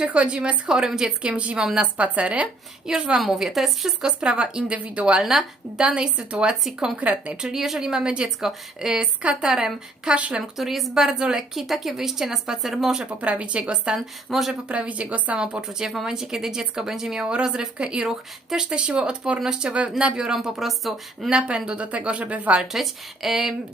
czy chodzimy z chorym dzieckiem zimą na spacery? Już Wam mówię, to jest wszystko sprawa indywidualna danej sytuacji konkretnej. Czyli jeżeli mamy dziecko y, z katarem, kaszlem, który jest bardzo lekki, takie wyjście na spacer może poprawić jego stan, może poprawić jego samopoczucie. W momencie, kiedy dziecko będzie miało rozrywkę i ruch, też te siły odpornościowe nabiorą po prostu napędu do tego, żeby walczyć.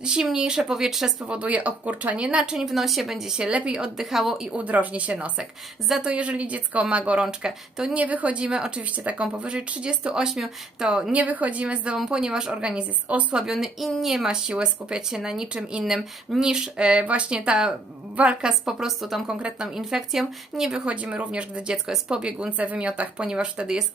Zimniejsze powietrze spowoduje obkurczanie naczyń w nosie, będzie się lepiej oddychało i udrożni się nosek. Za to jeżeli dziecko ma gorączkę, to nie wychodzimy, oczywiście taką powyżej 38, to nie wychodzimy z domu, ponieważ organizm jest osłabiony i nie ma siły skupiać się na niczym innym niż e, właśnie ta walka z po prostu tą konkretną infekcją. Nie wychodzimy również, gdy dziecko jest po biegunce, wymiotach, ponieważ wtedy jest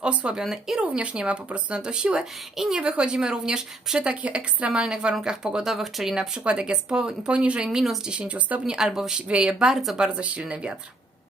osłabiony i również nie ma po prostu na to siły i nie wychodzimy również przy takich ekstremalnych warunkach pogodowych, czyli na przykład jak jest po, poniżej minus 10 stopni albo wieje bardzo, bardzo silny wiatr.